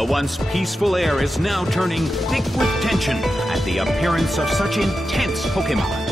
The once peaceful air is now turning thick with tension at the appearance of such intense Pokemon.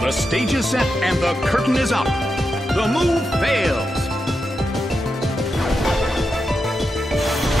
The stage is set and the curtain is up. The move fails.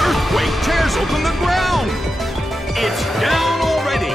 Earthquake tears open the ground. It's down already.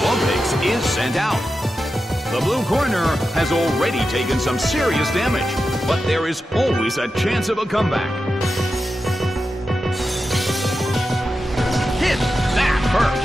Vulpix is sent out. The blue corner has already taken some serious damage, but there is always a chance of a comeback. Hit! That hurt!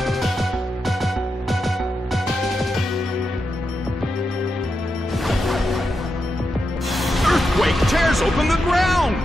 Earthquake tears open the ground!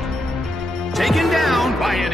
Taken down by an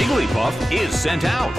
Jigglypuff is sent out.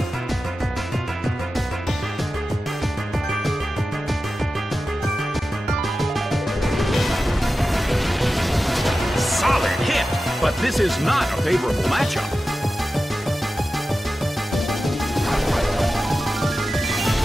Solid hit, but this is not a favorable matchup.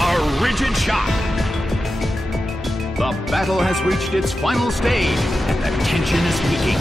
A rigid shot. The battle has reached its final stage, and the tension is peaking.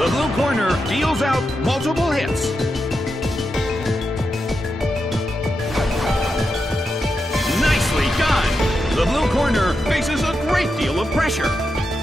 The blue corner deals out multiple hits. Great deal of pressure.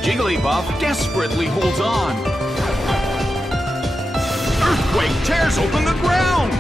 Jigglypuff desperately holds on. Earthquake tears open the ground!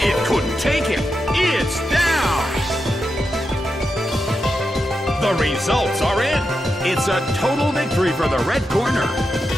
It couldn't take it! It's down! The results are in! It's a total victory for the red corner.